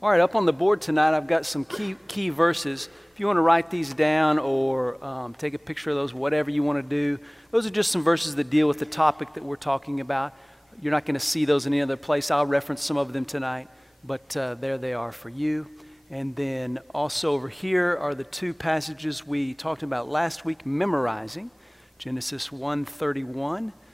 All right, up on the board tonight, I've got some key, key verses. If you want to write these down or um, take a picture of those, whatever you want to do, those are just some verses that deal with the topic that we're talking about. You're not going to see those in any other place. I'll reference some of them tonight, but uh, there they are for you. And then also over here are the two passages we talked about last week, memorizing Genesis 1:31.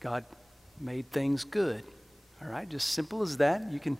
God made things good. All right, just simple as that. You can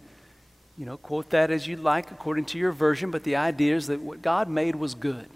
you know, quote that as you like according to your version, but the idea is that what God made was good.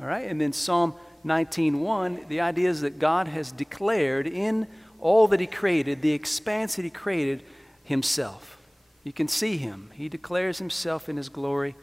All right? And then Psalm 19:1, the idea is that God has declared in all that he created, the expanse that he created himself. You can see him. He declares himself in his glory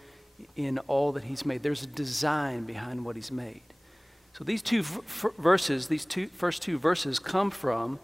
in all that he's made. There's a design behind what he's made. So these two verses, these two first two verses come from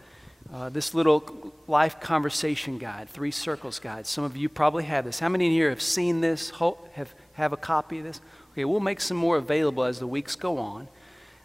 uh, this little life conversation guide, three circles guide. Some of you probably have this. How many in here have seen this, have, have a copy of this? Okay, we'll make some more available as the weeks go on.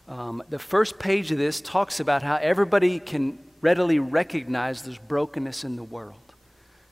Um, the first page of this talks about how everybody can readily recognize there's brokenness in the world.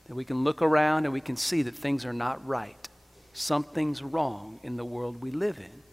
That we can look around and we can see that things are not right. Something's wrong in the world we live in.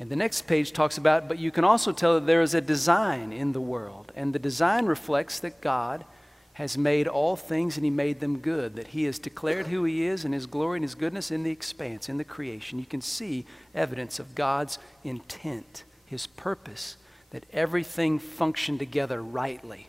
And the next page talks about, but you can also tell that there is a design in the world. And the design reflects that God has made all things and He made them good, that He has declared who He is and His glory and His goodness in the expanse, in the creation. You can see evidence of God's intent, His purpose, that everything functioned together rightly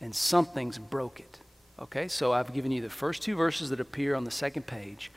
and something's broke it. Okay, so I've given you the first two verses that appear on the second page.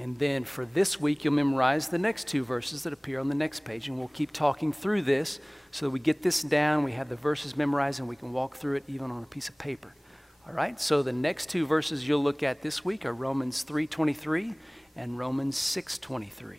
And then for this week, you'll memorize the next two verses that appear on the next page. And we'll keep talking through this so that we get this down, we have the verses memorized, and we can walk through it even on a piece of paper. All right? So the next two verses you'll look at this week are Romans 3.23 and Romans 6.23.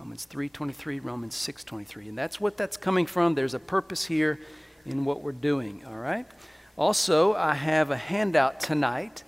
Romans 3.23, Romans 6.23. And that's what that's coming from. There's a purpose here in what we're doing. All right? Also, I have a handout tonight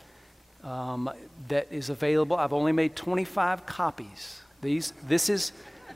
um, that is available. I've only made 25 copies. These, this, is,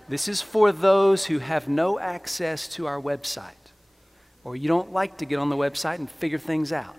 this is for those who have no access to our website or you don't like to get on the website and figure things out.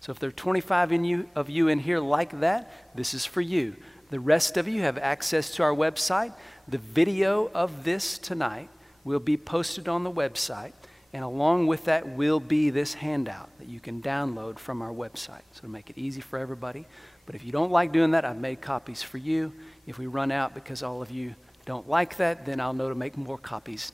So if there are 25 in you, of you in here like that, this is for you. The rest of you have access to our website. The video of this tonight will be posted on the website. And along with that will be this handout that you can download from our website. So to make it easy for everybody. But if you don't like doing that, I've made copies for you. If we run out because all of you don't like that, then I'll know to make more copies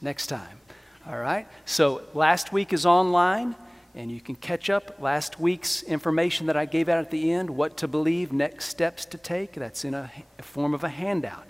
next time. All right? So last week is online, and you can catch up last week's information that I gave out at the end what to believe, next steps to take. That's in a, a form of a handout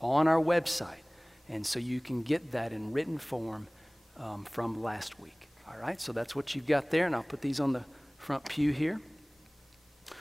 on our website. And so you can get that in written form um, from last week. All right, so that's what you've got there, and I'll put these on the front pew here.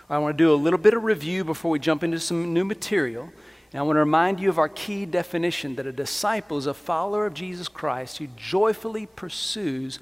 I want to do a little bit of review before we jump into some new material. And I want to remind you of our key definition that a disciple is a follower of Jesus Christ who joyfully pursues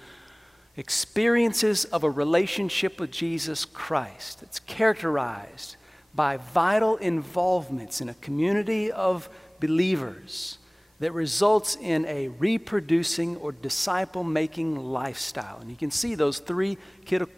experiences of a relationship with Jesus Christ. It's characterized by vital involvements in a community of believers that results in a reproducing or disciple making lifestyle. And you can see those three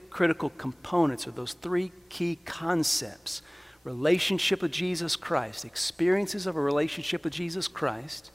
critical components or those three key concepts relationship with Jesus Christ, experiences of a relationship with Jesus Christ.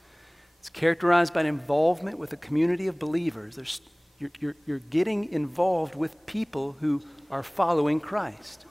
It's characterized by an involvement with a community of believers. There's, you're, you're, you're getting involved with people who are following Christ.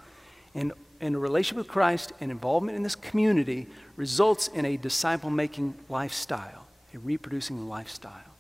And and a relationship with Christ and involvement in this community results in a disciple making lifestyle, a reproducing lifestyle.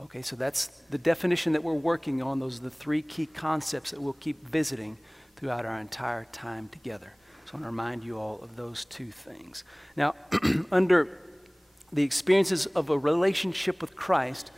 Okay, so that's the definition that we're working on. Those are the three key concepts that we'll keep visiting throughout our entire time together. So I want to remind you all of those two things. Now, under the experiences of a relationship with Christ,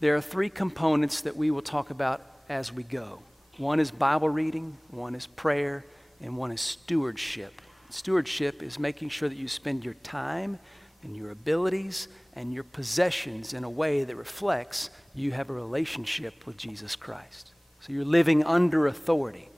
there are three components that we will talk about as we go. One is Bible reading, one is prayer, and one is stewardship. Stewardship is making sure that you spend your time and your abilities and your possessions in a way that reflects you have a relationship with Jesus Christ. So you're living under authority.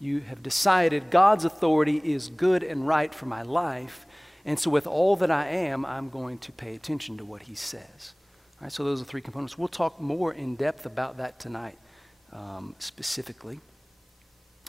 You have decided God's authority is good and right for my life, and so with all that I am, I'm going to pay attention to what He says. All right, so those are three components. We'll talk more in depth about that tonight, um, specifically.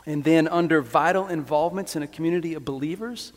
And then under vital involvements in a community of believers,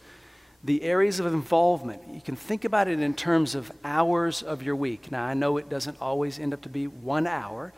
the areas of involvement, you can think about it in terms of hours of your week. Now, I know it doesn't always end up to be one hour,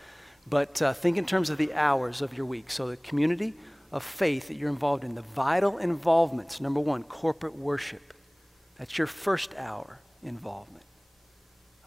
but uh, think in terms of the hours of your week. So, the community of faith that you're involved in, the vital involvements. Number one, corporate worship. That's your first hour involvement.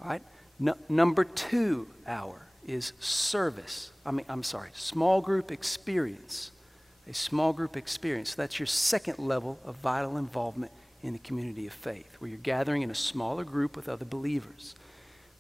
All right? No, number two hour is service. I mean, I'm sorry, small group experience. A small group experience. That's your second level of vital involvement in the community of faith, where you're gathering in a smaller group with other believers.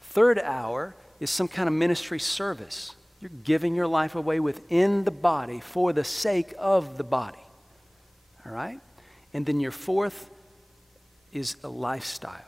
Third hour is some kind of ministry service. You're giving your life away within the body for the sake of the body. All right? And then your fourth is a lifestyle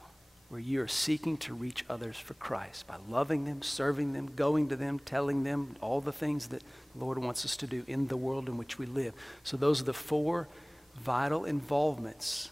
where you are seeking to reach others for Christ by loving them, serving them, going to them, telling them all the things that the Lord wants us to do in the world in which we live. So, those are the four vital involvements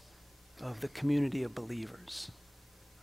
of the community of believers.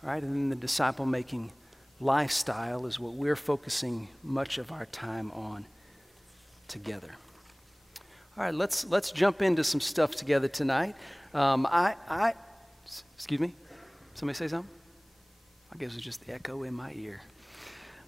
All right? And then the disciple making lifestyle is what we're focusing much of our time on together. All right, let's, let's jump into some stuff together tonight. Um, I, I, excuse me? Somebody say something? I guess it was just the echo in my ear.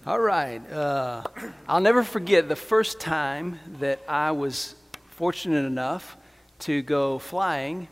All right. Uh, I'll never forget the first time that I was fortunate enough to go flying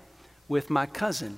with my cousin.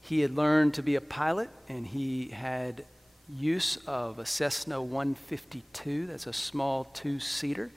He had learned to be a pilot and he had use of a Cessna 152. That's a small two seater.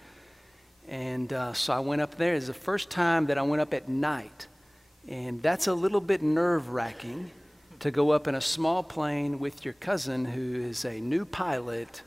And uh, so I went up there. It's the first time that I went up at night. And that's a little bit nerve wracking to go up in a small plane with your cousin who is a new pilot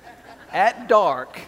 at dark.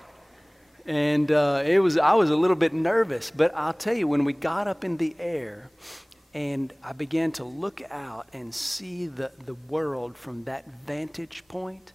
And uh, it was, I was a little bit nervous. But I'll tell you, when we got up in the air, and I began to look out and see the, the world from that vantage point.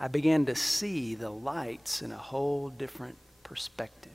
I began to see the lights in a whole different perspective.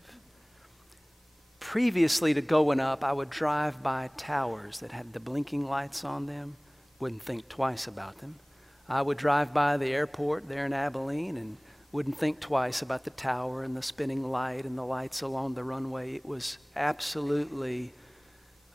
Previously to going up, I would drive by towers that had the blinking lights on them, wouldn't think twice about them. I would drive by the airport there in Abilene and wouldn't think twice about the tower and the spinning light and the lights along the runway. It was absolutely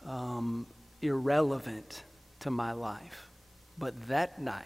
um, irrelevant to my life. But that night,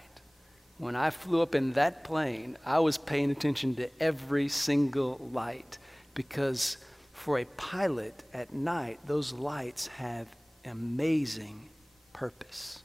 when I flew up in that plane, I was paying attention to every single light because for a pilot at night, those lights have amazing purpose.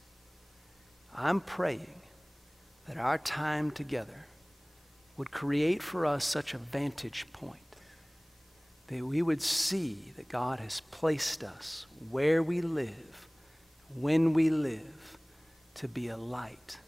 I'm praying that our time together would create for us such a vantage point that we would see that God has placed us where we live when we live to be a light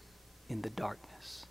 in the darkness.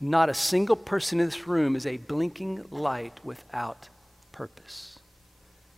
Not a single person in this room is a blinking light without purpose.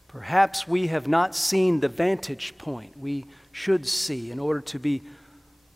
Perhaps we have not seen the vantage point we should see in order to be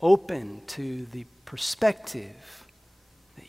open to the perspective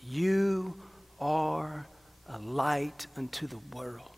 you are a light unto the world.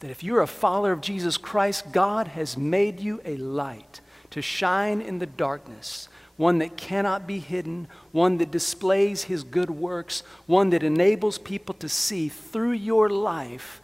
That if you're a follower of Jesus Christ, God has made you a light to shine in the darkness, one that cannot be hidden, one that displays his good works, one that enables people to see through your life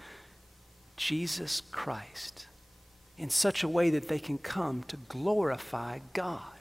Jesus Christ in such a way that they can come to glorify God.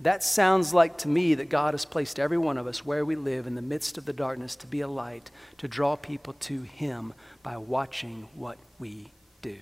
That sounds like to me that God has placed every one of us where we live in the midst of the darkness to be a light, to draw people to Him by watching what we do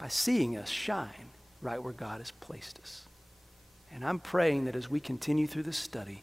by seeing us shine right where God has placed us. And I'm praying that as we continue through this study,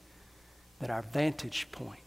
that our vantage point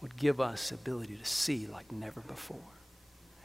would give us ability to see like never before.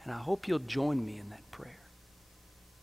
And I hope you'll join me in that prayer,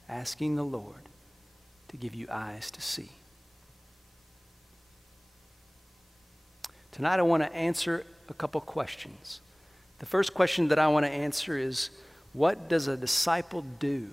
asking the Lord to give you eyes to see. Tonight I want to answer a couple questions. The first question that I want to answer is what does a disciple do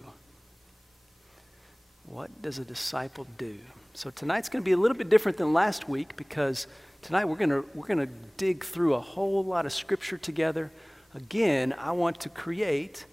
what does a disciple do? So tonight's going to be a little bit different than last week because tonight we're going to we're going to dig through a whole lot of scripture together. Again, I want to create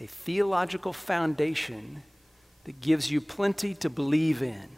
a theological foundation that gives you plenty to believe in,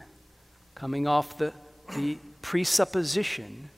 coming off the, the presupposition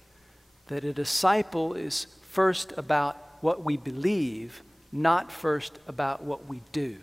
that a disciple is first about what we believe, not first about what we do.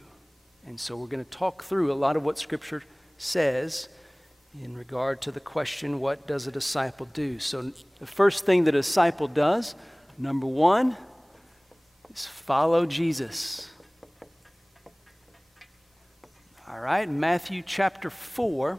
And so we're going to talk through a lot of what Scripture says in regard to the question, what does a disciple do? So, the first thing that a disciple does, number one, is follow Jesus. All right, Matthew chapter 4,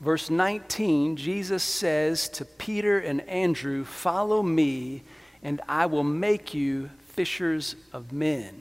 verse 19, Jesus says to Peter and Andrew, Follow me, and I will make you fishers of men.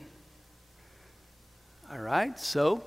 All right, so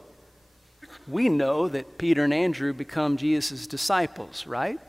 we know that Peter and Andrew become Jesus' disciples, right?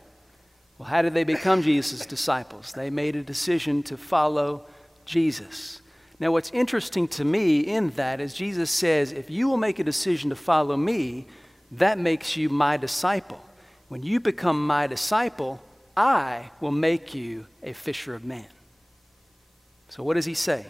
Well, how did they become Jesus' disciples? They made a decision to follow Jesus. Now, what's interesting to me in that is Jesus says, if you will make a decision to follow me, that makes you my disciple. When you become my disciple, I will make you a fisher of men. So, what does he say?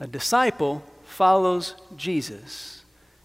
A disciple follows Jesus.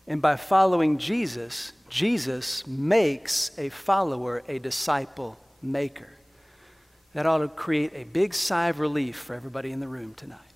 And by following Jesus, Jesus makes a follower a disciple maker. That ought to create a big sigh of relief for everybody in the room tonight.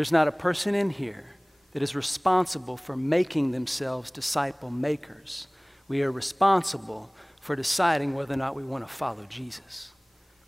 There's not a person in here that is responsible for making themselves disciple makers. We are responsible for deciding whether or not we want to follow Jesus.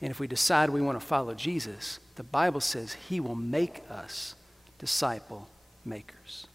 And if we decide we want to follow Jesus, the Bible says He will make us disciple makers.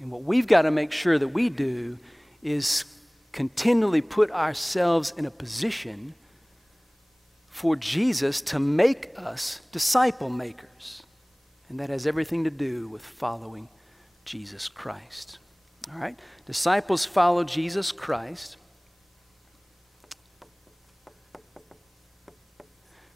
And what we've got to make sure that we do is continually put ourselves in a position for Jesus to make us disciple makers. And that has everything to do with following Jesus Christ. All right? Disciples follow Jesus Christ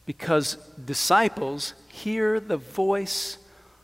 because disciples hear the voice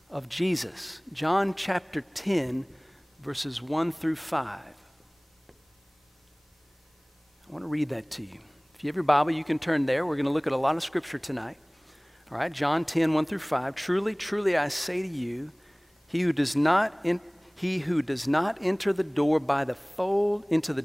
of Jesus. John chapter 10, verses 1 through 5. I want to read that to you. If you have your Bible, you can turn there. We're going to look at a lot of scripture tonight. All right, John 10, 1 through 5. Truly, truly, I say to you, he who does not, in, he who does not enter the door by the fold into the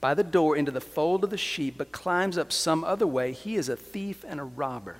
by the door into the fold of the sheep, but climbs up some other way, he is a thief and a robber.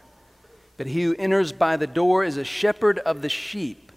But he who enters by the door is a shepherd of the sheep.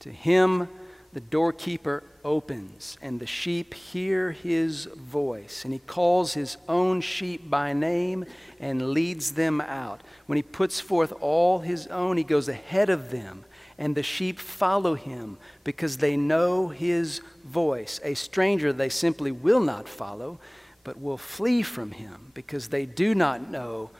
To him the doorkeeper opens, and the sheep hear his voice. And he calls his own sheep by name and leads them out. When he puts forth all his own, he goes ahead of them, and the sheep follow him because they know his voice. A stranger they simply will not follow, but will flee from him because they do not know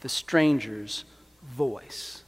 the stranger's voice.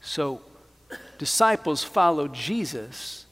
So, disciples follow Jesus,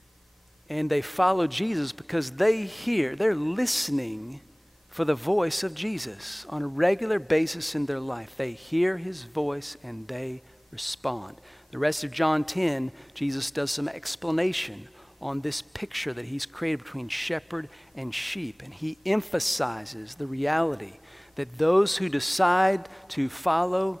and they follow Jesus because they hear, they're listening for the voice of Jesus on a regular basis in their life. They hear his voice and they respond. The rest of John 10, Jesus does some explanation on this picture that he's created between shepherd and sheep, and he emphasizes the reality that those who decide to follow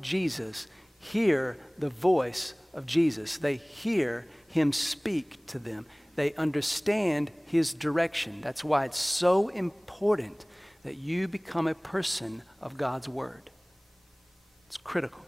Jesus hear the voice of Jesus. They hear him speak to them. They understand his direction. That's why it's so important that you become a person of God's word. It's critical.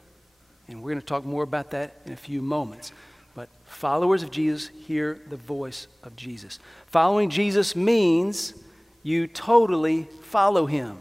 And we're going to talk more about that in a few moments. But followers of Jesus hear the voice of Jesus. Following Jesus means you totally follow him.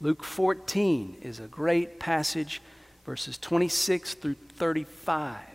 Luke 14 is a great passage, verses 26 through 35.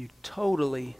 You totally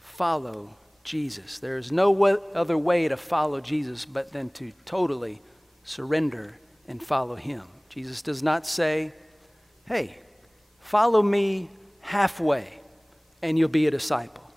follow Jesus. There is no other way to follow Jesus but than to totally surrender and follow him. Jesus does not say, hey, follow me halfway and you'll be a disciple.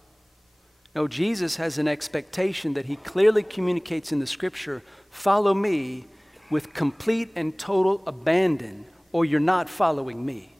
No, Jesus has an expectation that he clearly communicates in the scripture follow me with complete and total abandon, or you're not following me.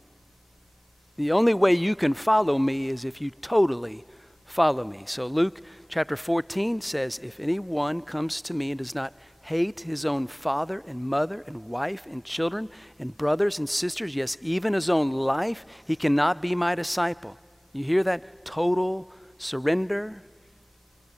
The only way you can follow me is if you totally follow me. So Luke chapter 14 says, If anyone comes to me and does not hate his own father and mother and wife and children and brothers and sisters, yes, even his own life, he cannot be my disciple. You hear that total surrender?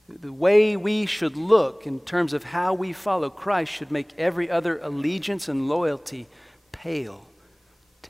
The way we should look in terms of how we follow Christ should make every other allegiance and loyalty pale,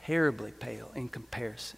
terribly pale in comparison.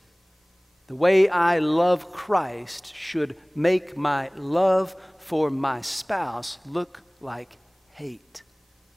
The way I love Christ should make my love for my spouse look like hate.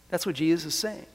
That's what Jesus is saying.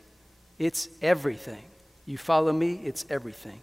It's everything. You follow me, it's everything.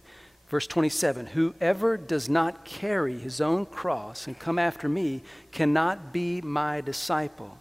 Verse 27 Whoever does not carry his own cross and come after me cannot be my disciple.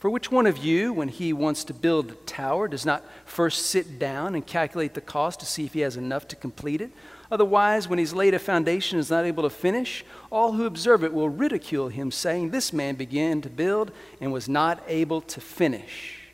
For which one of you, when he wants to build a tower, does not first sit down and calculate the cost to see if he has enough to complete it? Otherwise, when he's laid a foundation and is not able to finish, all who observe it will ridicule him, saying, This man began to build and was not able to finish.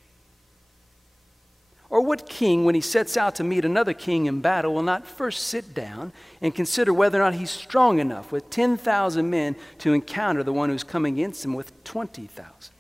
Or what king, when he sets out to meet another king in battle, will not first sit down and consider whether or not he's strong enough with 10,000 men to encounter the one who's coming against him with 20,000?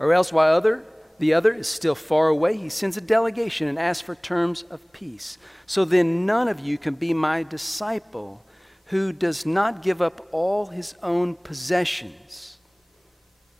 Or else, while other, the other is still far away, he sends a delegation and asks for terms of peace. So then, none of you can be my disciple who does not give up all his own possessions.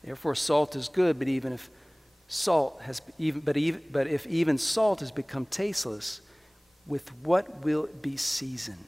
Therefore, salt is good, but even if salt has even but, even, but if even salt has become tasteless, with what will it be seasoned?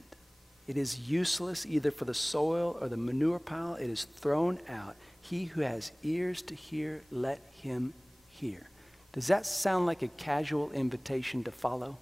It is useless either for the soil or the manure pile. It is thrown out. He who has ears to hear, let him hear. Does that sound like a casual invitation to follow?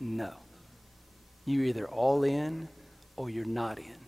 No. You're either all in or you're not in.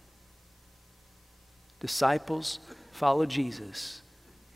Disciples follow Jesus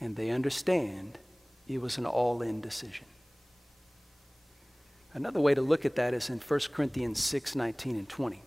and they understand it was an all in decision. Another way to look at that is in 1 Corinthians 6 19 and 20.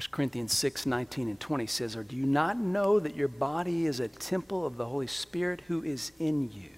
First Corinthians 6, 19 and 20 says, Or do you not know that your body is a temple of the Holy Spirit who is in you,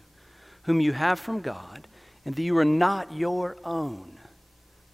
whom you have from God, and that you are not your own?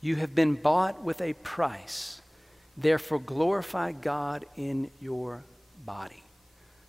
You have been bought with a price. Therefore, glorify God in your body.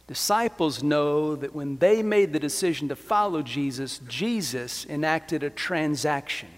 Disciples know that when they made the decision to follow Jesus, Jesus enacted a transaction.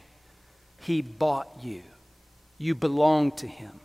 He bought you, you belong to Him.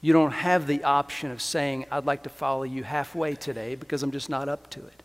You don't have the option of saying, I'd like to follow you halfway today because I'm just not up to it.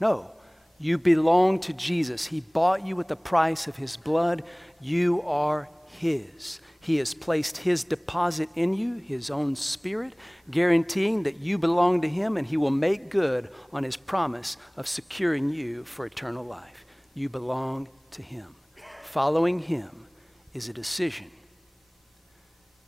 No, you belong to Jesus. He bought you with the price of His blood. You are His. He has placed His deposit in you, His own Spirit, guaranteeing that you belong to Him and He will make good on His promise of securing you for eternal life. You belong to Him. Following Him is a decision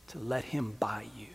to let Him buy you,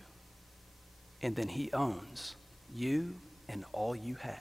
and then He owns you and all you have.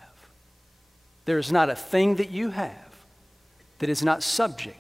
There is not a thing that you have that is not subject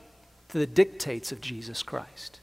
to the dictates of Jesus Christ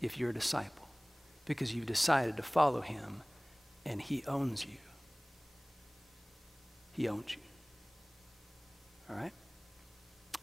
if you're a disciple because you've decided to follow him and he owns you. He owns you. All right?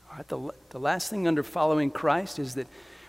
All right, the, the last thing under following Christ is that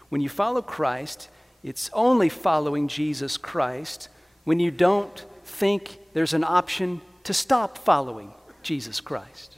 when you follow Christ, it's only following Jesus Christ when you don't think there's an option to stop following Jesus Christ.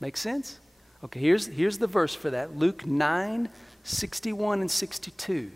Make sense? Okay, here's, here's the verse for that Luke 9 61 and 62.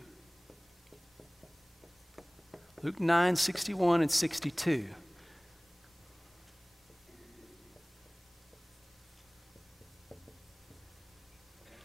Luke 9, 61 and 62.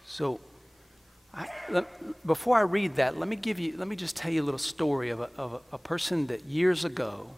So, I, let, before I read that, let me give you, let me just tell you a little story of a, of a, a person that years ago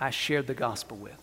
I shared the gospel with.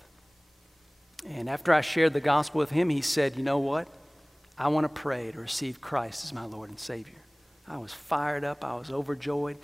And after I shared the gospel with him, he said, You know what? I want to pray to receive Christ as my Lord and Savior. I was fired up, I was overjoyed.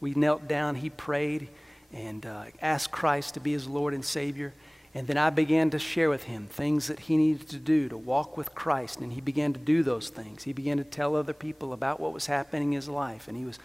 We knelt down, he prayed, and uh, asked Christ to be his Lord and Savior. And then I began to share with him things that he needed to do to walk with Christ. And he began to do those things. He began to tell other people about what was happening in his life. And he was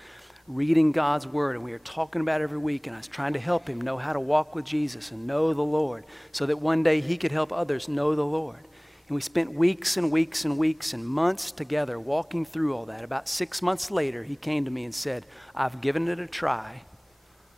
reading God's Word. And we were talking about every week. And I was trying to help him know how to walk with Jesus and know the Lord so that one day he could help others know the Lord. And we spent weeks and weeks and weeks and months together walking through all that. About six months later, he came to me and said, I've given it a try.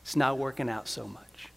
It's not working out so much.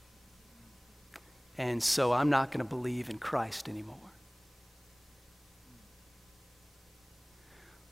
And so I'm not going to believe in Christ anymore.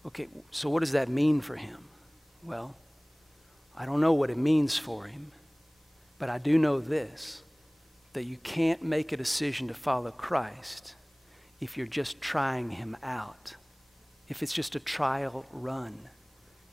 Okay, so what does that mean for him? Well, I don't know what it means for him, But I do know this that you can't make a decision to follow Christ if you're just trying him out, if it's just a trial run,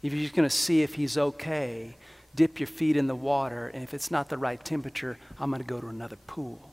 if you're just going to see if he's okay, dip your feet in the water, and if it's not the right temperature, I'm going to go to another pool.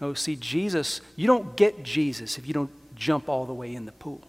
No, see, Jesus, you don't get Jesus if you don't jump all the way in the pool.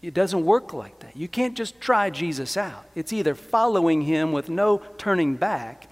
It doesn't work like that. You can't just try Jesus out. It's either following him with no turning back,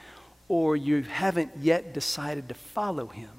or you haven't yet decided to follow him.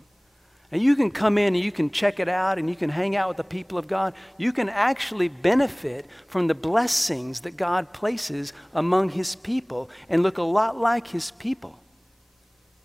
And you can come in and you can check it out and you can hang out with the people of God. You can actually benefit from the blessings that God places among his people and look a lot like his people.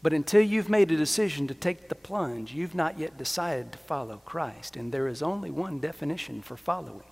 But until you've made a decision to take the plunge, you've not yet decided to follow Christ. And there is only one definition for following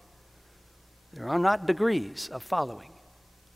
there are not degrees of following.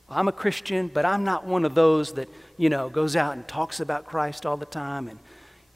I'm a Christian, but I'm not one of those that, you know, goes out and talks about Christ all the time, and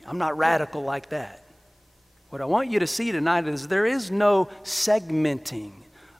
I'm not radical like that. What I want you to see tonight is there is no segmenting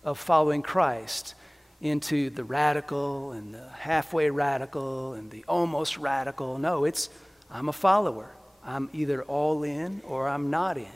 of following Christ into the radical and the halfway radical and the almost radical. No, it's I'm a follower. I'm either all in or I'm not in.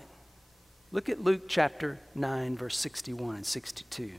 Look at Luke chapter 9, verse 61 and 62.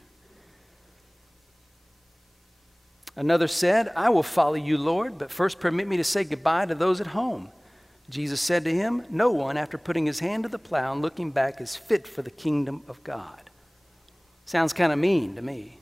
Another said, I will follow you, Lord, but first permit me to say goodbye to those at home. Jesus said to him, No one, after putting his hand to the plow and looking back, is fit for the kingdom of God. Sounds kind of mean to me.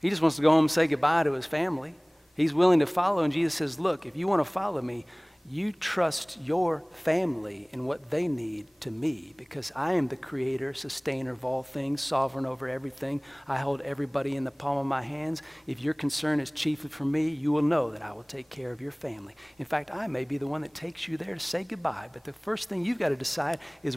He just wants to go home and say goodbye to his family. He's willing to follow, and Jesus says, Look, if you want to follow me, you trust your family and what they need to me because I am the creator, sustainer of all things, sovereign over everything. I hold everybody in the palm of my hands. If your concern is chiefly for me, you will know that I will take care of your family. In fact, I may be the one that takes you there to say goodbye, but the first thing you've got to decide is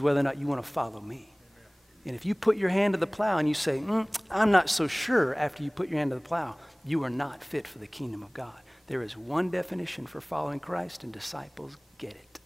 whether or not you want to follow me. And if you put your hand to the plow and you say, mm, I'm not so sure after you put your hand to the plow, you are not fit for the kingdom of God. There is one definition for following Christ, and disciples get it.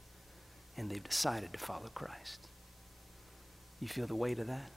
And they've decided to follow Christ. You feel the weight of that?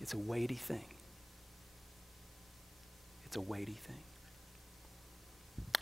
It's a weighty thing. It's a weighty thing.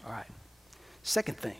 All right. Second thing.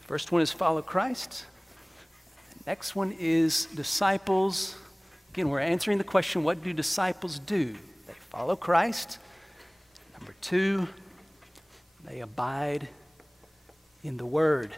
First one is follow Christ. Next one is disciples. Again, we're answering the question what do disciples do? Follow Christ. Number two, they abide in the Word.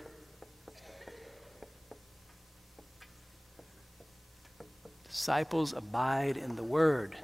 Disciples abide in the Word.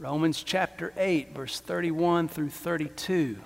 Romans chapter 8, verse 31 through 32.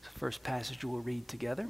It's the first passage we'll read together.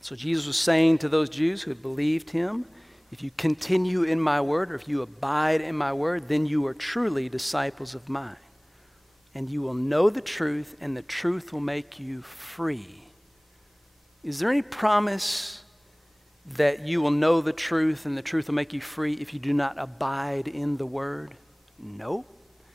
So Jesus was saying to those Jews who had believed him, if you continue in my word, or if you abide in my word, then you are truly disciples of mine. And you will know the truth, and the truth will make you free. Is there any promise that you will know the truth and the truth will make you free if you do not abide in the word? No.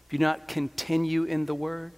If you do not continue in the word?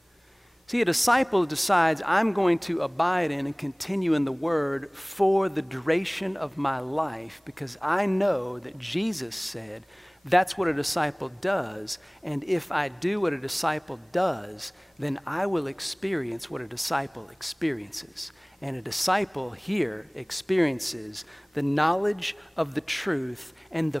See, a disciple decides, I'm going to abide in and continue in the Word for the duration of my life because I know that Jesus said that's what a disciple does. And if I do what a disciple does, then I will experience what a disciple experiences. And a disciple here experiences the knowledge of the truth and the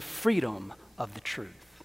freedom of the truth.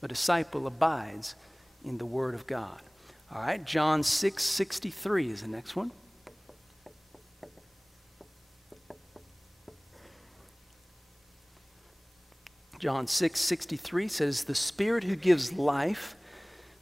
A disciple abides in the Word of God. All right, John 6 63 is the next one. John 6 63 says, The Spirit who gives life,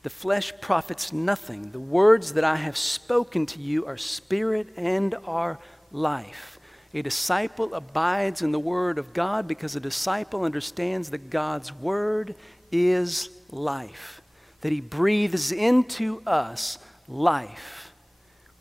the flesh profits nothing. The words that I have spoken to you are spirit and are life. A disciple abides in the Word of God because a disciple understands that God's Word is life that He breathes into us life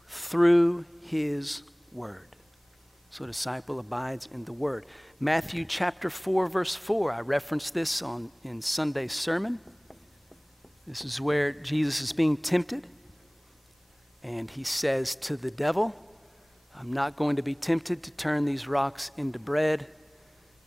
through His Word. So a disciple abides in the Word. Matthew chapter 4, verse 4. I referenced this on, in Sunday's sermon. This is where Jesus is being tempted. And he says to the devil, I'm not going to be tempted to turn these rocks into bread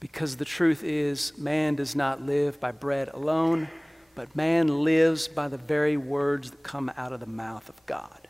because the truth is, man does not live by bread alone, but man lives by the very words that come out of the mouth of God.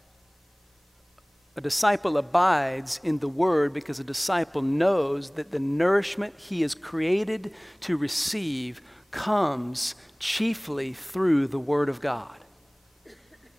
A disciple abides in the word because a disciple knows that the nourishment he is created to receive comes chiefly through the word of God.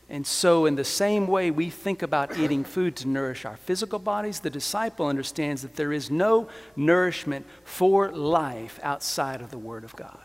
And so, in the same way we think about eating food to nourish our physical bodies, the disciple understands that there is no nourishment for life outside of the Word of God.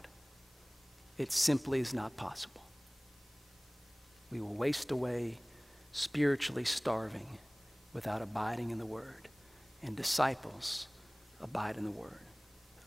It simply is not possible. We will waste away spiritually starving without abiding in the Word. And disciples abide in the Word.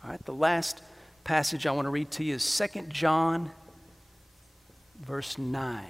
All right, the last passage I want to read to you is 2 John, verse 9.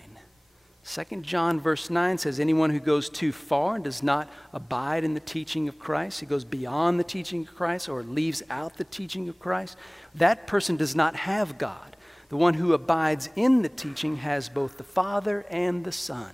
2 John, verse 9 says, Anyone who goes too far and does not abide in the teaching of Christ, he goes beyond the teaching of Christ or leaves out the teaching of Christ, that person does not have God. The one who abides in the teaching has both the Father and the Son.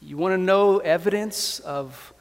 You want to know evidence of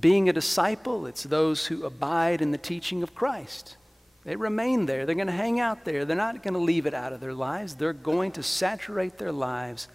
being a disciple? It's those who abide in the teaching of Christ. They remain there. They're going to hang out there. They're not going to leave it out of their lives. They're going to saturate their lives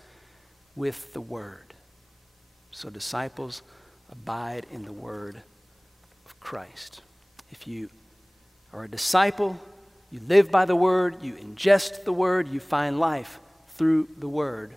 with the Word. So, disciples abide in the Word of Christ. If you are a disciple, you live by the Word, you ingest the Word, you find life through the Word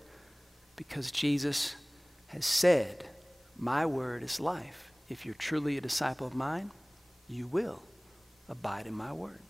because Jesus has said, My Word is life. If you're truly a disciple of mine, you will abide in my Word.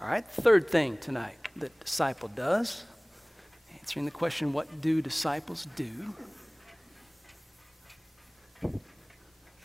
All right, third thing tonight that disciple does answering the question what do disciples do?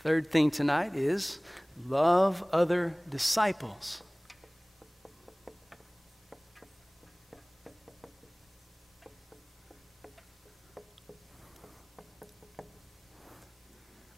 Third thing tonight is love other disciples.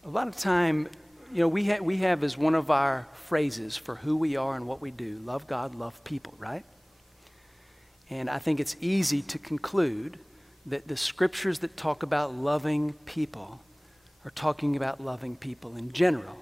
A lot of time, you know, we, ha- we have as one of our phrases for who we are and what we do love God, love people, right? And I think it's easy to conclude that the scriptures that talk about loving people are talking about loving people in general.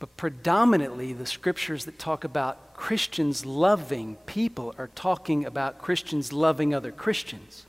But predominantly, the scriptures that talk about Christians loving people are talking about Christians loving other Christians.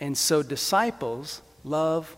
And so, disciples love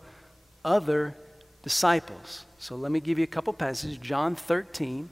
other disciples. So, let me give you a couple passages. John 13,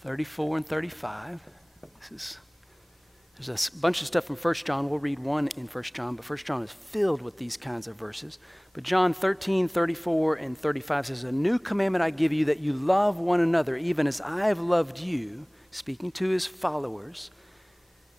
34 and 35. This is there's a bunch of stuff from 1 John. We'll read one in 1 John, but 1 John is filled with these kinds of verses. But John 13, 34, and 35 says, A new commandment I give you that you love one another, even as I have loved you, speaking to his followers,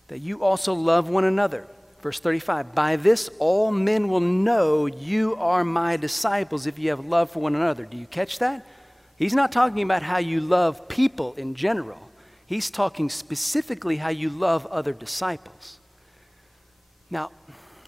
that you also love one another. Verse 35 By this all men will know you are my disciples if you have love for one another. Do you catch that? He's not talking about how you love people in general, he's talking specifically how you love other disciples. Now,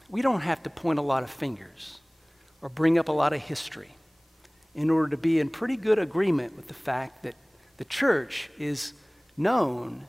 we don't have to point a lot of fingers or bring up a lot of history in order to be in pretty good agreement with the fact that the church is known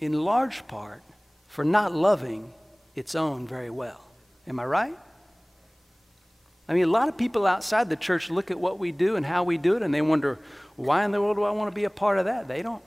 in large part for not loving its own very well. Am I right? I mean, a lot of people outside the church look at what we do and how we do it, and they wonder, why in the world do I want to be a part of that? They don't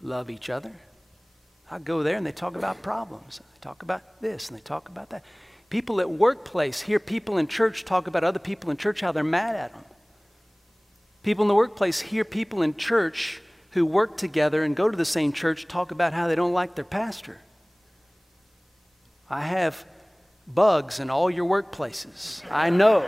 love each other. I go there and they talk about problems. They talk about this and they talk about that. People at workplace hear people in church talk about other people in church, how they're mad at them. People in the workplace hear people in church who work together and go to the same church talk about how they don't like their pastor. I have bugs in all your workplaces. I know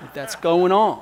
that that's going on.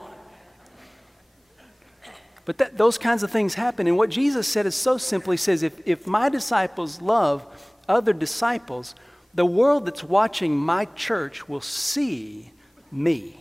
But that, those kinds of things happen. And what Jesus said is so simple. He says, if, if my disciples love other disciples, the world that's watching my church will see me.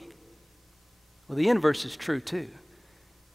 Well, the inverse is true too.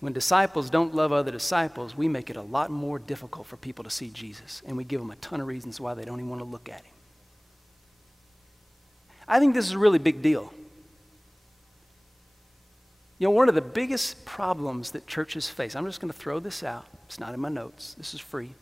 When disciples don't love other disciples, we make it a lot more difficult for people to see Jesus, and we give them a ton of reasons why they don't even want to look at him. I think this is a really big deal. You know, one of the biggest problems that churches face, I'm just going to throw this out, it's not in my notes, this is free,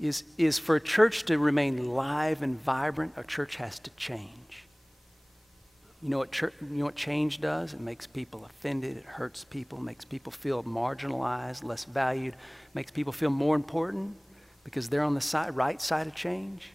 is, is for a church to remain live and vibrant, a church has to change. You know what, church, you know what change does? It makes people offended, it hurts people, makes people feel marginalized, less valued, makes people feel more important because they're on the side, right side of change.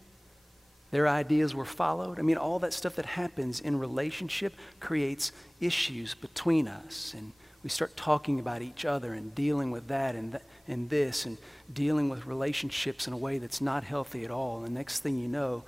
Their ideas were followed. I mean, all that stuff that happens in relationship creates issues between us. And we start talking about each other and dealing with that and, th- and this and dealing with relationships in a way that's not healthy at all. And the next thing you know,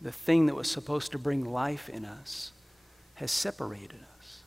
the thing that was supposed to bring life in us has separated us.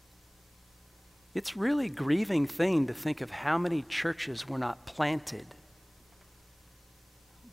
It's really grieving thing to think of how many churches were not planted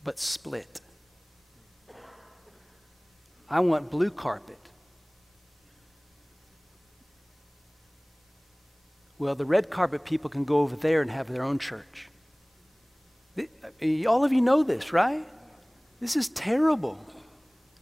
but split. I want blue carpet. Well, the red carpet people can go over there and have their own church. Uh, all of you know this, right? This is terrible.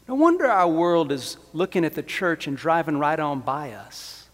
No wonder our world is looking at the church and driving right on by us.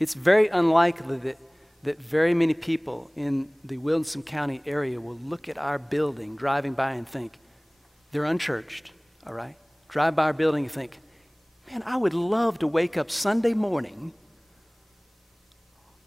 It's very unlikely that, that very many people in the Williamson County area will look at our building driving by and think, they're unchurched, all right? Drive by our building and think, man, I would love to wake up Sunday morning,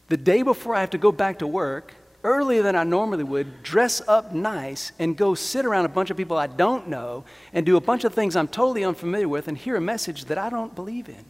the day before I have to go back to work, earlier than I normally would, dress up nice, and go sit around a bunch of people I don't know and do a bunch of things I'm totally unfamiliar with and hear a message that I don't believe in.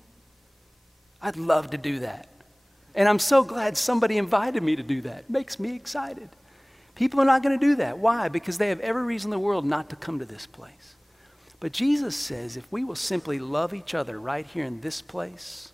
I'd love to do that. And I'm so glad somebody invited me to do that. It makes me excited. People are not going to do that. Why? Because they have every reason in the world not to come to this place. But Jesus says if we will simply love each other right here in this place,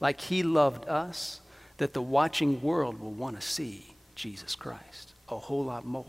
like He loved us, that the watching world will want to see Jesus Christ a whole lot more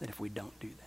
than if we don't do that.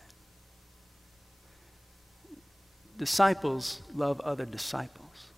Disciples love other disciples.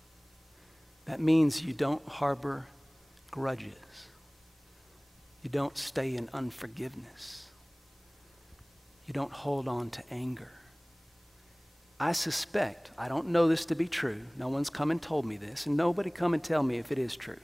That means you don't harbor grudges. You don't stay in unforgiveness. You don't hold on to anger. I suspect, I don't know this to be true. No one's come and told me this, and nobody come and tell me if it is true.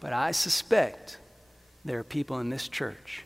But I suspect there are people in this church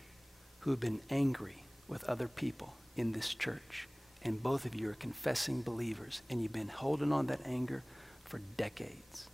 who have been angry with other people in this church. And both of you are confessing believers, and you've been holding on that anger for decades.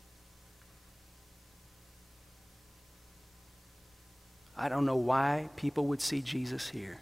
I don't know why people would see Jesus here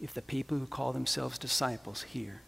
if the people who call themselves disciples here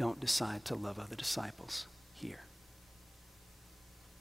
don't decide to love other disciples here.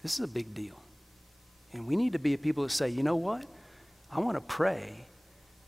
This is a big deal. And we need to be a people that say, you know what? I want to pray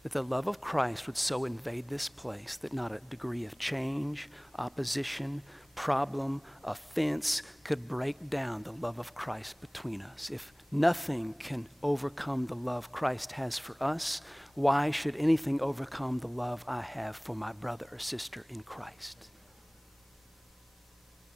that the love of Christ would so invade this place that not a degree of change, opposition, problem, offense could break down the love of Christ between us. If nothing can overcome the love Christ has for us, why should anything overcome the love I have for my brother or sister in Christ?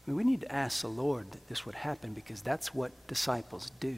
I mean, we need to ask the Lord that this would happen because that's what disciples do.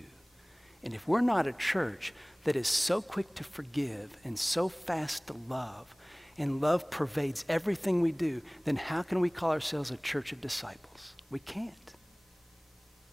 And if we're not a church that is so quick to forgive and so fast to love, and love pervades everything we do, then how can we call ourselves a church of disciples? We can't.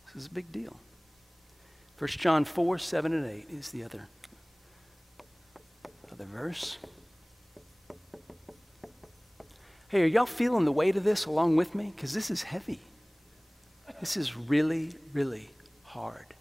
This is a big deal. 1 John 4, 7 and 8 is the other, other verse. Hey, are y'all feeling the weight of this along with me? Because this is heavy. This is really, really hard.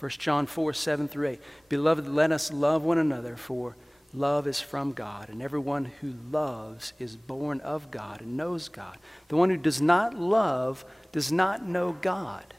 1 John 4, 7 through 8. Beloved, let us love one another, for love is from God, and everyone who loves is born of God and knows God. The one who does not love does not know God,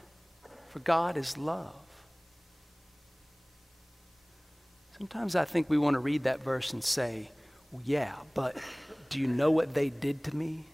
for God is love. Sometimes I think we want to read that verse and say, yeah, but do you know what they did to me?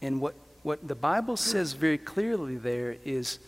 And what, what the Bible says very clearly there is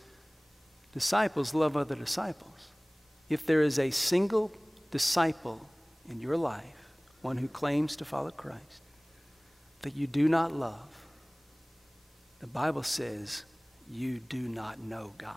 disciples love other disciples. If there is a single disciple in your life, one who claims to follow Christ, that you do not love, the Bible says you do not know God.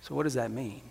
So, what does that mean?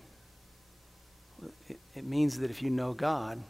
It, it means that if you know God,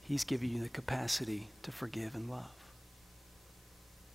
He's given you the capacity to forgive and love.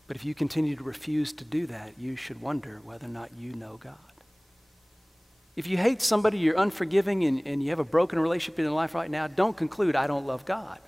But if you continue to refuse to do that, you should wonder whether or not you know God. If you hate somebody, you're unforgiving, and, and you have a broken relationship in your life right now, don't conclude, I don't love God.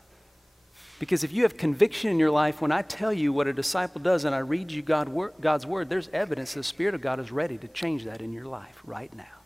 Because if you have conviction in your life, when I tell you what a disciple does and I read you God, God's word, there's evidence the Spirit of God is ready to change that in your life right now.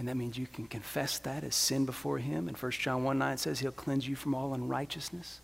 And that means you can confess that as sin before Him. And 1 John 1 9 says He'll cleanse you from all unrighteousness.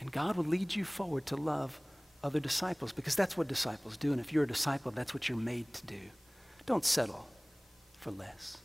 And God will lead you forward to love other disciples because that's what disciples do. And if you're a disciple, that's what you're made to do. Don't settle for less.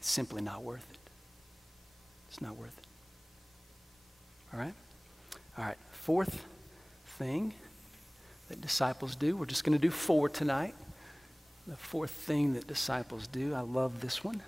It's simply not worth it. It's not worth it. All right? All right. Fourth thing that disciples do, we're just going to do four tonight. The fourth thing that disciples do, I love this one.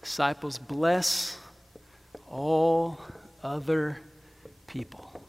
Disciples bless all other people.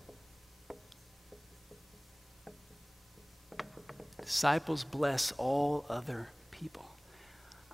Disciples bless all other people.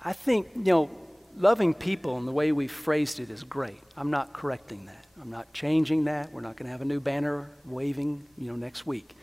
I think, you know, loving people and the way we phrased it is great. I'm not correcting that. I'm not changing that. We're not going to have a new banner waving, you know, next week.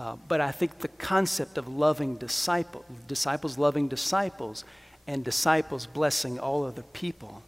Uh, but I think the concept of loving disciples, disciples loving disciples, and disciples blessing all other people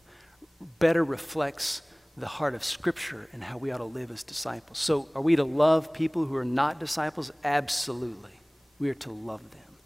better reflects the heart of Scripture and how we ought to live as disciples. So, are we to love people who are not disciples? Absolutely. We are to love them,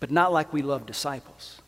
but not like we love disciples.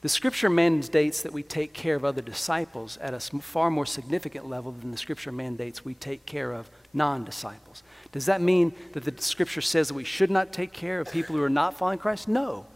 The scripture mandates that we take care of other disciples at a far more significant level than the scripture mandates we take care of non disciples. Does that mean that the scripture says that we should not take care of people who are not following Christ? No.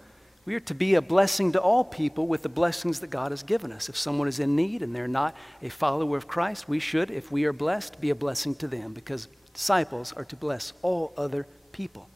We are to be a blessing to all people with the blessings that God has given us. If someone is in need and they're not a follower of Christ, we should, if we are blessed, be a blessing to them because disciples are to bless all other people,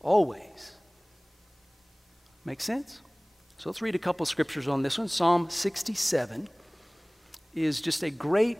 always. Make sense? So let's read a couple scriptures on this one. Psalm 67 is just a great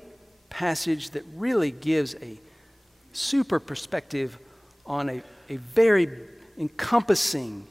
passage that really gives a super perspective on a, a very encompassing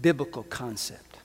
biblical concept.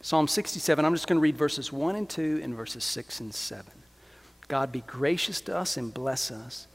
Psalm 67, I'm just going to read verses 1 and 2 and verses 6 and 7. God be gracious to us and bless us,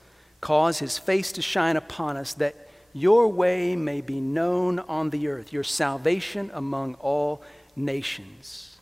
cause his face to shine upon us that your way may be known on the earth, your salvation among all nations.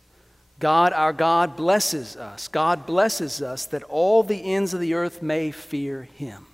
God, our God, blesses us. God blesses us that all the ends of the earth may fear him.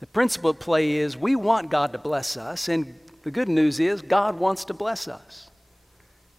The principle at play is we want God to bless us, and the good news is God wants to bless us.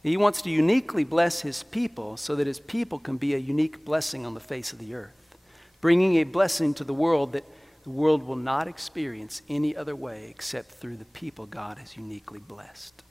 He wants to uniquely bless his people so that his people can be a unique blessing on the face of the earth, bringing a blessing to the world that the world will not experience any other way except through the people God has uniquely blessed.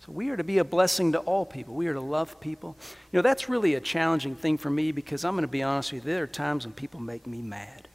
So we are to be a blessing to all people. We are to love people. You know, that's really a challenging thing for me because I'm going to be honest with you, there are times when people make me mad.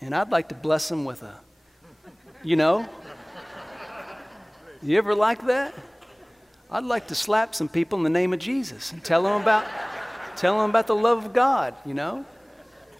And I'd like to bless them with a, you know, you ever like that? I'd like to slap some people in the name of Jesus and tell them about, tell them about the love of God, you know?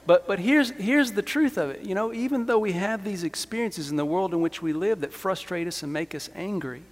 But, but here's, here's the truth of it. You know, even though we have these experiences in the world in which we live that frustrate us and make us angry,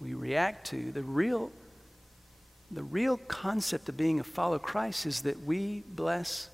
we react to, the real, the real concept of being a follower of Christ is that we bless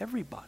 everybody.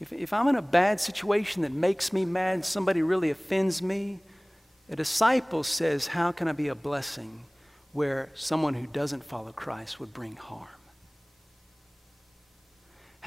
If, if I'm in a bad situation that makes me mad, somebody really offends me, a disciple says, How can I be a blessing where someone who doesn't follow Christ would bring harm?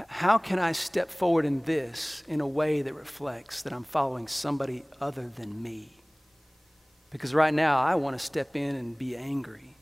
How can I step forward in this in a way that reflects that I'm following somebody other than me? Because right now I want to step in and be angry.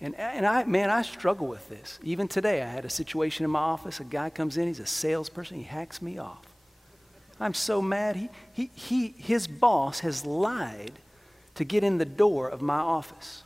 And, and I, man, I struggle with this. Even today, I had a situation in my office. A guy comes in, he's a salesperson, he hacks me off. I'm so mad. He, he, he, his boss has lied to get in the door of my office.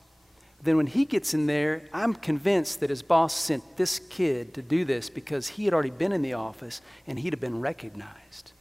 Then, when he gets in there, I'm convinced that his boss sent this kid to do this because he had already been in the office and he'd have been recognized.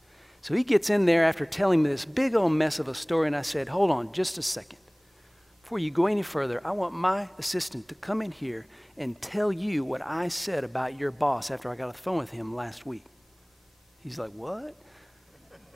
So he gets in there after telling me this big old mess of a story, and I said, Hold on just a second. Before you go any further, I want my assistant to come in here and tell you what I said about your boss after I got off the phone with him last week. He's like, What?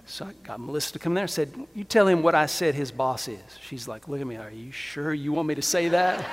So I got Melissa to come there and said, You tell him what I said his boss is. She's like, Look at me, are you sure you want me to say that?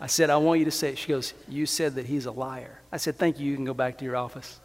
I said, I want you to say it. She goes, You said that he's a liar. I said, Thank you, you can go back to your office.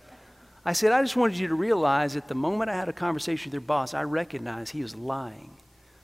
I said, I just wanted you to realize that the moment I had a conversation with your boss, I recognized he was lying.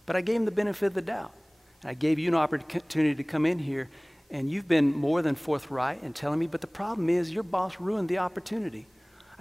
But I gave him the benefit of the doubt. And I gave you an opportunity to come in here, and you've been more than forthright in telling me, but the problem is your boss ruined the opportunity.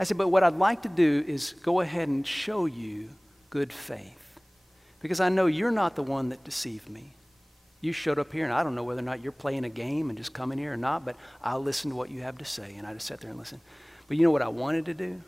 I said, but what I'd like to do is go ahead and show you good faith. Because I know you're not the one that deceived me. You showed up here, and I don't know whether or not you're playing a game and just coming here or not, but I'll listen to what you have to say. And I just sat there and listened. But you know what I wanted to do?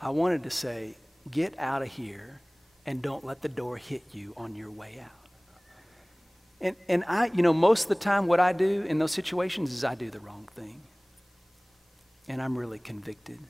I wanted to say, get out of here and don't let the door hit you on your way out. And, and I, you know, most of the time, what I do in those situations is I do the wrong thing. And I'm really convicted.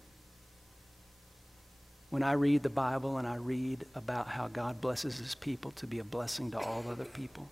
When I read the Bible and I read about how God blesses his people to be a blessing to all other people,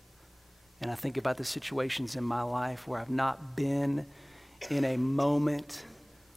and I think about the situations in my life where I've not been in a moment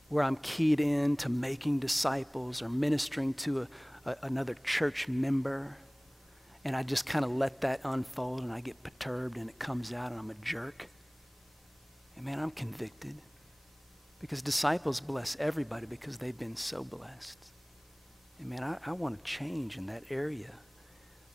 where I'm keyed in to making disciples or ministering to a, a, another church member, and I just kind of let that unfold and I get perturbed and it comes out and I'm a jerk. And man, I'm convicted. Because disciples bless everybody because they've been so blessed. And man, I, I want to change in that area.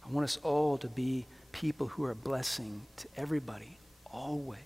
I want us all to be people who are a blessing to everybody, always.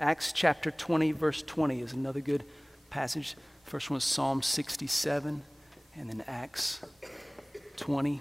Acts chapter 20, verse 20 is another good passage. First one is Psalm 67, and then Acts 20.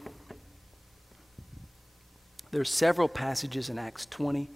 There are several passages in Acts 20.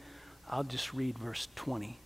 I'll just read verse 20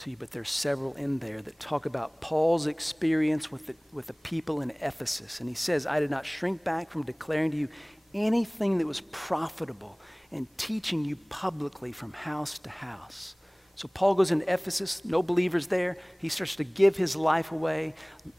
to you, but there's several in there that talk about Paul's experience with the, with the people in Ephesus. And he says, I did not shrink back from declaring to you anything that was profitable and teaching you publicly from house to house. So Paul goes into Ephesus, no believers there. He starts to give his life away,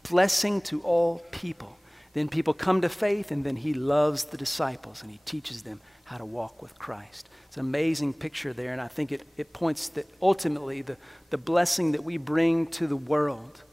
blessing to all people. Then people come to faith, and then he loves the disciples and he teaches them how to walk with Christ. It's an amazing picture there, and I think it, it points that ultimately the, the blessing that we bring to the world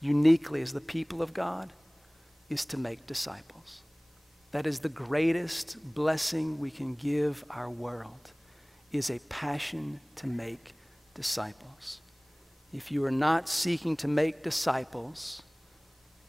uniquely as the people of God is to make disciples. That is the greatest blessing we can give our world is a passion to make disciples. If you are not seeking to make disciples,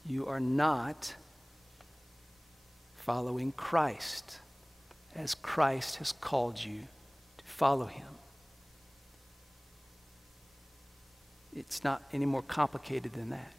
you are not following Christ as Christ has called you to follow him. It's not any more complicated than that.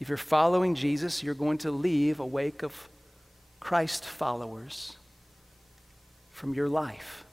If you're following Jesus, you're going to leave a wake of Christ followers from your life.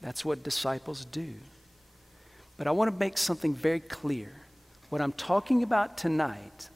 That's what disciples do. But I want to make something very clear. What I'm talking about tonight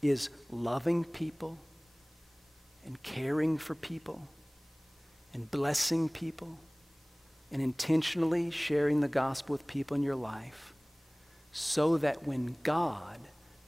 is loving people and caring for people and blessing people and intentionally sharing the gospel with people in your life so that when God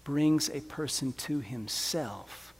brings a person to himself,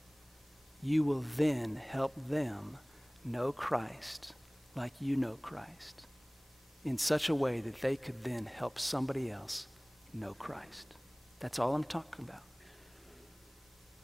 you will then help them know Christ like you know Christ in such a way that they could then help somebody else know Christ. That's all I'm talking about.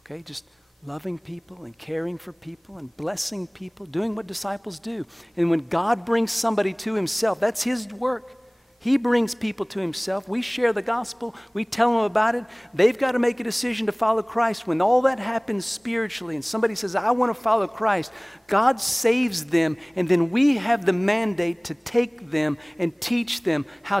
Okay, just loving people and caring for people and blessing people, doing what disciples do. And when God brings somebody to himself, that's his work. He brings people to himself. We share the gospel. We tell them about it. They've got to make a decision to follow Christ. When all that happens spiritually and somebody says, I want to follow Christ, God saves them. And then we have the mandate to take them and teach them how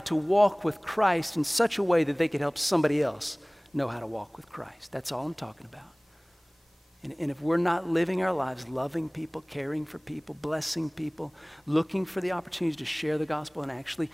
to walk with Christ in such a way that they could help somebody else know how to walk with Christ. That's all I'm talking about. And, and, if we're not living our lives loving people, caring for people, blessing people, looking for the opportunities to share the gospel and actually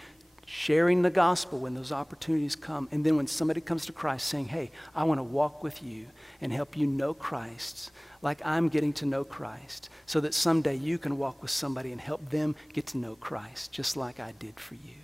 sharing the gospel when those opportunities come, and then when somebody comes to Christ saying, Hey, I want to walk with you and help you know Christ like I'm getting to know Christ, so that someday you can walk with somebody and help them get to know Christ, just like I did for you.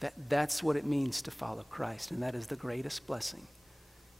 That, that's what it means to follow Christ, and that is the greatest blessing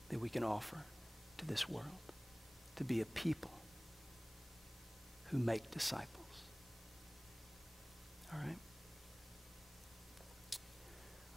that we can offer to this world to be a people who make disciples. All right?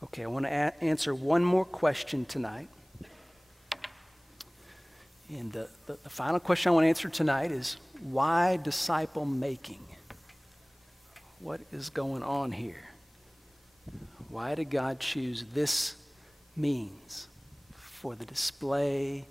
Okay, I want to a- answer one more question tonight. And the, the, the, final question I want to answer tonight is why disciple making? What is going on here? Why did God choose this means for the display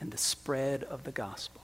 and the spread of the gospel.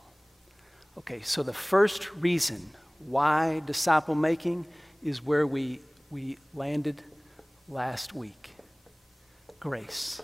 Okay, so the first reason why disciple making is where we, we landed last week grace.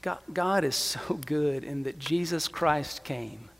God, God is so good in that Jesus Christ came,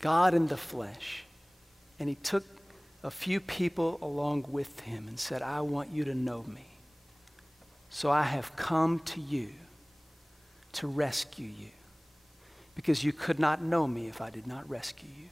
God in the flesh, and He took a few people along with Him and said, I want you to know me. So I have come to you to rescue you because you could not know me if I did not rescue you.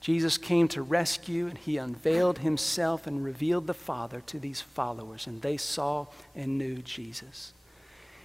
Jesus came to rescue, and he unveiled himself and revealed the Father to these followers, and they saw and knew Jesus.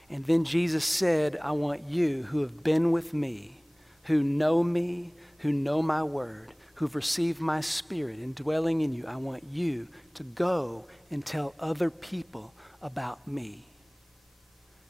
And then Jesus said, I want you who have been with me, who know me, who know my word, who've received my spirit indwelling in you, I want you to go and tell other people about me.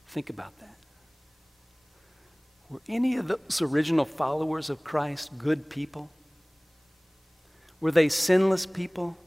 Think about that. Were any of those original followers of Christ good people? Were they sinless people?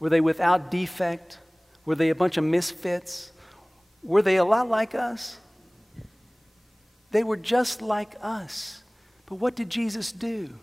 Were they without defect? Were they a bunch of misfits? Were they a lot like us? They were just like us. But what did Jesus do?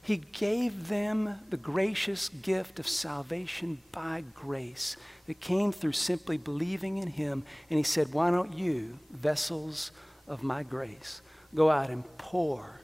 He gave them the gracious gift of salvation by grace that came through simply believing in Him. And He said, Why don't you, vessels of my grace, go out and pour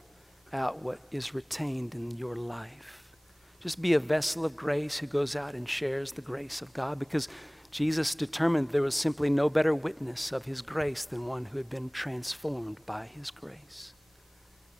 out what is retained in your life? Just be a vessel of grace who goes out and shares the grace of God because Jesus determined there was simply no better witness of his grace than one who had been transformed by his grace.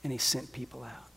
And he sent people out.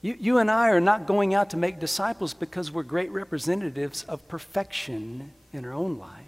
You, you and I are not going out to make disciples because we're great representatives of perfection in our own life.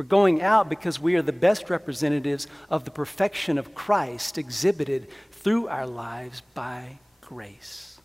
We're going out because we are the best representatives of the perfection of Christ exhibited through our lives by grace.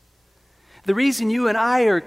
The reason you and I are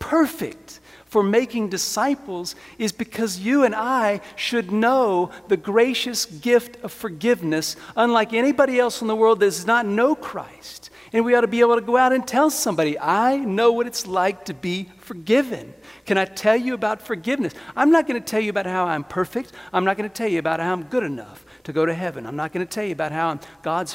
perfect for making disciples is because you and I should know the gracious gift of forgiveness, unlike anybody else in the world that does not know Christ. And we ought to be able to go out and tell somebody, I know what it's like to be forgiven. Can I tell you about forgiveness? I'm not going to tell you about how I'm perfect. I'm not going to tell you about how I'm good enough to go to heaven. I'm not going to tell you about how I'm God's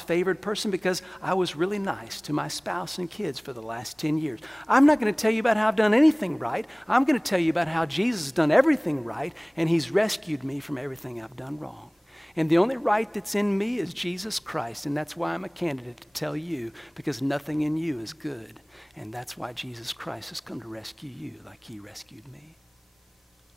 favored person because I was really nice to my spouse and kids for the last 10 years. I'm not going to tell you about how I've done anything right. I'm going to tell you about how Jesus has done everything right and he's rescued me from everything I've done wrong. And the only right that's in me is Jesus Christ, and that's why I'm a candidate to tell you because nothing in you is good. And that's why Jesus Christ has come to rescue you like he rescued me.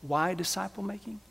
Why disciple making?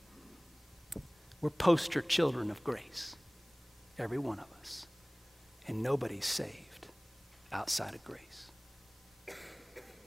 We're poster children of grace, every one of us. And nobody's saved outside of grace.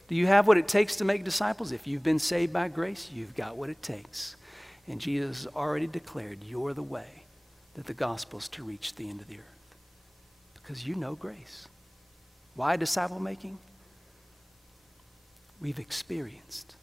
Do you have what it takes to make disciples? If you've been saved by grace, you've got what it takes. And Jesus has already declared you're the way that the gospel's to reach the end of the earth. Because you know grace. Why disciple making? We've experienced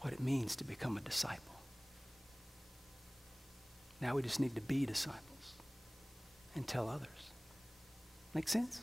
what it means to become a disciple. Now we just need to be disciples and tell others. Make sense?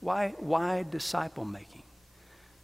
Why, why disciple making?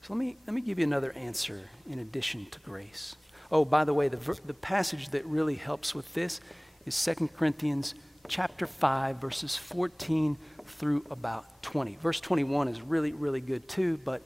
So let me, let me give you another answer in addition to grace. Oh, by the way, the, the passage that really helps with this is 2 Corinthians chapter 5, verses 14 through about 20. Verse 21 is really, really good too, but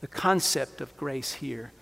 the concept of grace here,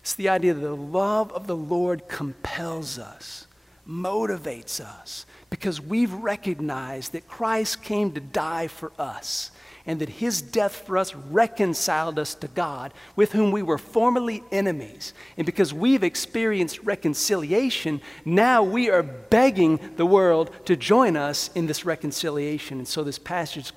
it's the idea that the love of the Lord compels us motivates us because we've recognized that Christ came to die for us and that his death for us reconciled us to God, with whom we were formerly enemies. And because we've experienced reconciliation, now we are begging the world to join us in this reconciliation. And so this passage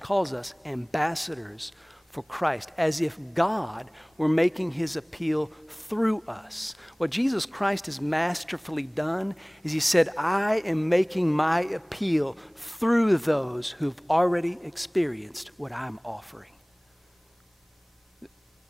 calls us ambassadors for Christ, as if God were making his appeal through us. What Jesus Christ has masterfully done is he said, I am making my appeal through those who've already experienced what I'm offering.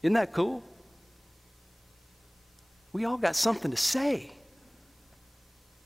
Isn't that cool? We all got something to say.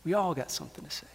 We all got something to say.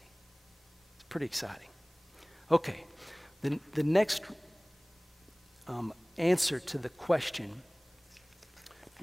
It's pretty exciting. Okay, the, the next um, answer to the question,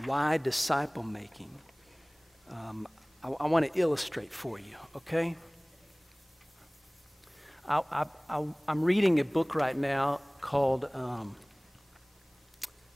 why disciple making, um, I, I want to illustrate for you, okay? I, am reading a book right now called, um,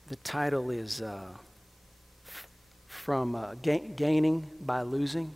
the title is uh, From uh, Ga- Gaining by Losing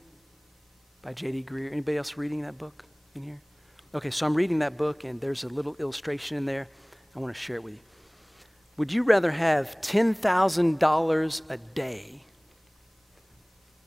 by J.D. Greear. Anybody else reading that book in here? Okay, so I'm reading that book, and there's a little illustration in there. I want to share it with you. Would you rather have $10,000 a day?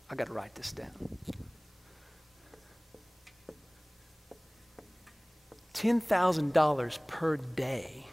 I got to write this down. $10,000 per day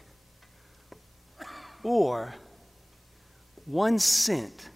or one cent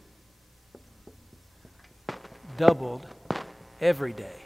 doubled every day.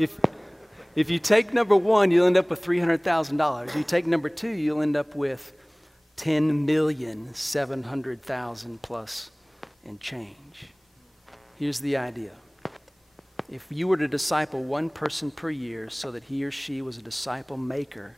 If, if you take number one, you'll end up with $300,000. You take number two, you'll end up with 10,700,000 plus and change. Here's the idea. If you were to disciple one person per year so that he or she was a disciple maker,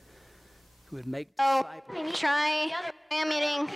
who would make oh, try am meeting.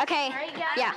Okay. Yeah.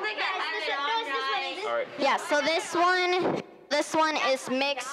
Yeah. So this one, this one is mix.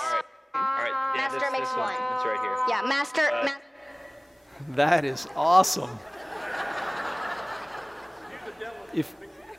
All right. Yeah, master this, mix this one. It's right here. Yeah. Master. Uh, ma- that is awesome. If,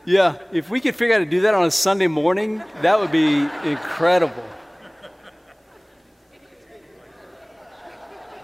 yeah, if we could figure out how to do that on a Sunday morning, that would be incredible.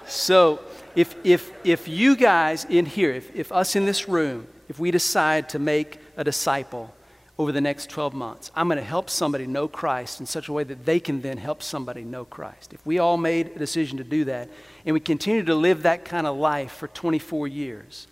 So, if, if, if you guys in here, if, if us in this room, if we decide to make a disciple over the next 12 months, I'm going to help somebody know Christ in such a way that they can then help somebody know Christ. If we all made a decision to do that and we continue to live that kind of life for 24 years,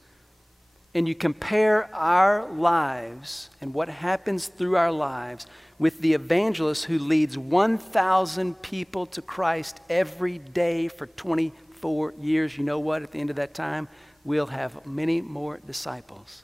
and you compare our lives and what happens through our lives with the evangelist who leads 1,000 people to Christ every day for 24 years, you know what? At the end of that time, we'll have many more disciples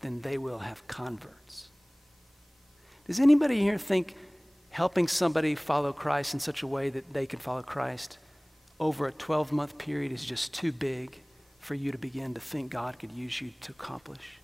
than they will have converts. Does anybody here think helping somebody follow Christ in such a way that they can follow Christ over a 12 month period is just too big? for you to begin to think God could use you to accomplish.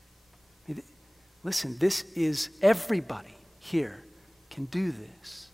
Listen, this is everybody here can do this.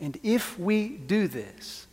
And if we do this,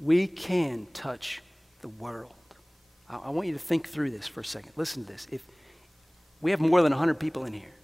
we can touch the world. I, I want you to think through this for a second. Listen to this. If we have more than 100 people in here,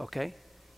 okay?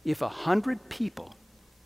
If a 100 people,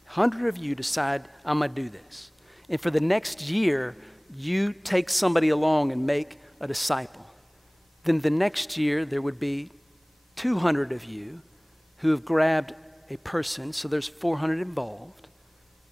100 of you decide, I'm going to do this, and for the next year, you take somebody along and make a disciple. Then the next year, there would be 200 of you who have grabbed a person, so there's 400 involved.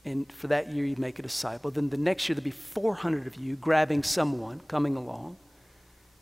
And for that year, you make a disciple. Then the next year, there'll be 400 of you grabbing someone, coming along.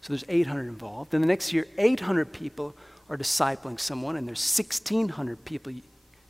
So there's 800 involved. Then the next year, 800 people are discipling someone, and there's 1,600 people.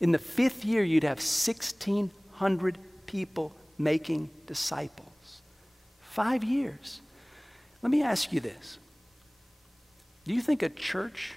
In the fifth year, you'd have 1,600 people making disciples. Five years. Let me ask you this Do you think a church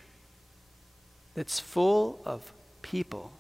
that's full of people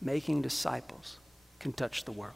making disciples can touch the world?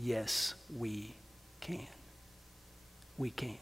Yes, we can. We can.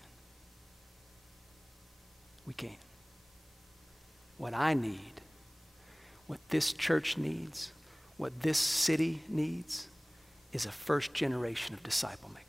We can. What I need, what this church needs, what this city needs, is a first generation of disciple makers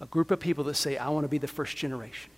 a group of people that say, I want to be the first generation.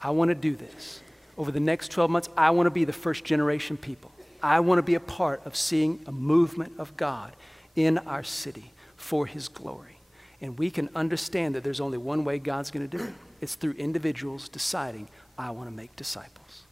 I want to do this. Over the next 12 months, I want to be the first generation people. I want to be a part of seeing a movement of God in our city for His glory. And we can understand that there's only one way God's going to do it it's through individuals deciding, I want to make disciples.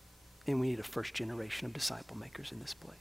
And we need a first generation of disciple makers in this place.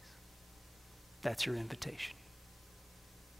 That's your invitation.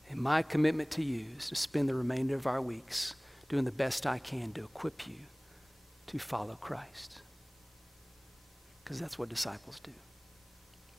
And my commitment to you is to spend the remainder of our weeks doing the best I can to equip you to follow Christ. Because that's what disciples do.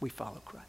We follow Christ.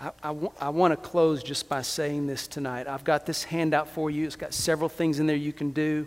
I, I, w- I want to close just by saying this tonight. I've got this handout for you. It's got several things in there you can do.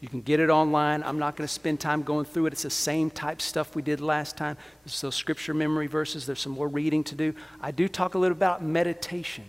You can get it online. I'm not going to spend time going through it. It's the same type stuff we did last time. There's those scripture memory verses. There's some more reading to do. I do talk a little about meditation.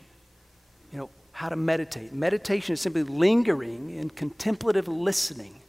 You know, how to meditate. Meditation is simply lingering in contemplative listening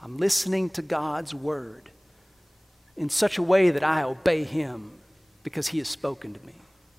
I'm listening to God's word in such a way that I obey Him because He has spoken to me.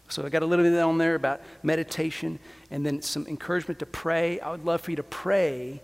So I got a little bit on there about meditation and then some encouragement to pray. I would love for you to pray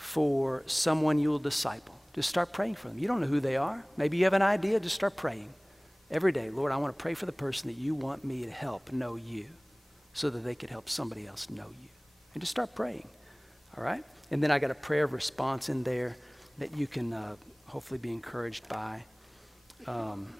for someone you will disciple. Just start praying for them. You don't know who they are. Maybe you have an idea. Just start praying every day. Lord, I want to pray for the person that you want me to help know you so that they could help somebody else know you. And just start praying. All right? And then I got a prayer of response in there that you can uh, hopefully be encouraged by. Um,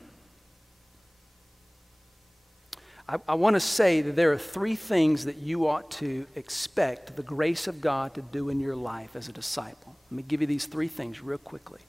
I, I want to say that there are three things that you ought to expect the grace of God to do in your life as a disciple. Let me give you these three things real quickly.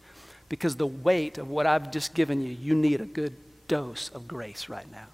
Because the weight of what I've just given you, you need a good dose of grace right now.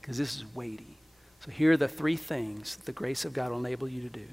Because this is weighty. So here are the three things that the grace of God will enable you to do.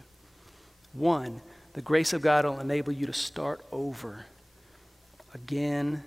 One, the grace of God will enable you to start over again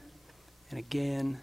and again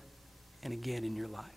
and again in your life.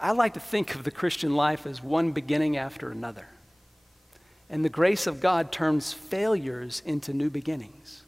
I like to think of the Christian life as one beginning after another. And the grace of God turns failures into new beginnings.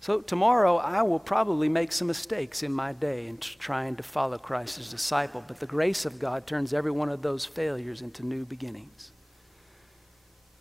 So tomorrow I will probably make some mistakes in my day in trying to follow Christ as disciple, but the grace of God turns every one of those failures into new beginnings.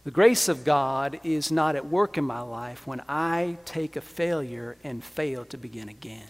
The grace of God is not at work in my life when I take a failure and fail to begin again.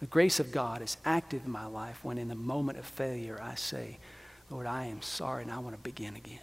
The grace of God is active in my life when, in the moment of failure, I say, Lord, I am sorry and I want to begin again.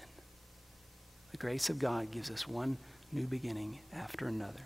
The grace of God gives us one new beginning after another.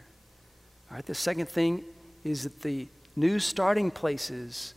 All right, the second thing is that the new starting places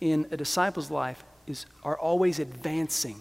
in a disciple's life is, are always advancing.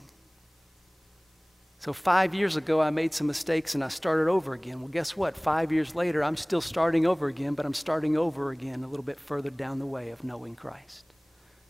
So, five years ago, I made some mistakes and I started over again. Well, guess what? Five years later, I'm still starting over again, but I'm starting over again a little bit further down the way of knowing Christ.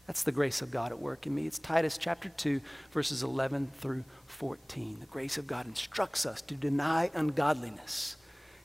That's the grace of God at work in me. It's Titus chapter 2, verses 11 through 14. The grace of God instructs us to deny ungodliness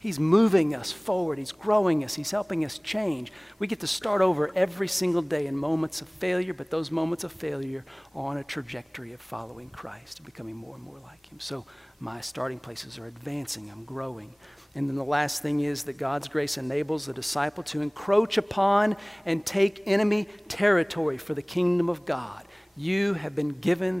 He's moving us forward. He's growing us. He's helping us change. We get to start over every single day in moments of failure, but those moments of failure are on a trajectory of following Christ and becoming more and more like Him. So my starting places are advancing. I'm growing. And then the last thing is that God's grace enables the disciple to encroach upon and take enemy territory for the kingdom of God you have been given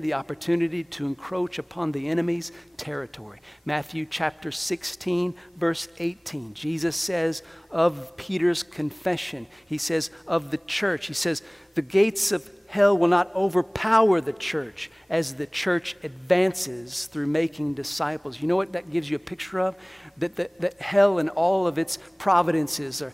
the opportunity to encroach upon the enemy's territory. Matthew chapter 16, verse 18. Jesus says of Peter's confession, he says of the church, he says, the gates of hell will not overpower the church as the church advances through making disciples. You know what that gives you a picture of? That, that, that hell and all of its providences are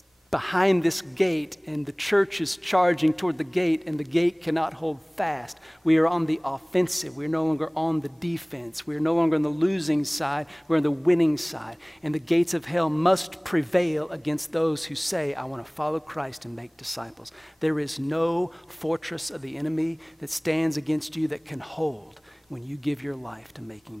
behind this gate, and the church is charging toward the gate, and the gate cannot hold fast. We are on the offensive. We're no longer on the defense. We're no longer on the losing side. We're on the winning side. And the gates of hell must prevail against those who say, I want to follow Christ and make disciples. There is no fortress of the enemy that stands against you that can hold when you give your life to making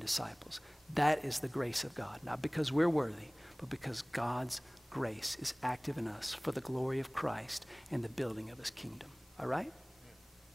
disciples. That is the grace of God, not because we're worthy, but because God's grace is active in us for the glory of Christ and the building of his kingdom. All right?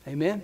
Amen?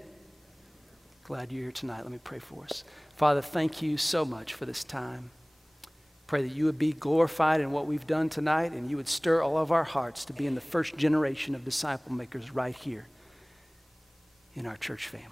Glad you're here tonight. Let me pray for us. Father, thank you so much for this time. Pray that you would be glorified in what we've done tonight and you would stir all of our hearts to be in the first generation of disciple makers right here in our church family.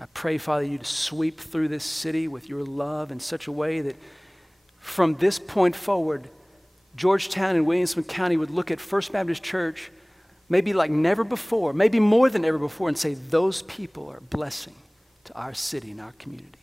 I pray, Father, you to sweep through this city with your love in such a way that from this point forward, Georgetown and Williamson County would look at First Baptist Church maybe like never before, maybe more than ever before, and say, Those people are a blessing to our city and our community.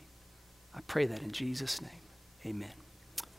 I pray that in Jesus' name. Amen.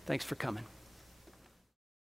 Thanks for coming.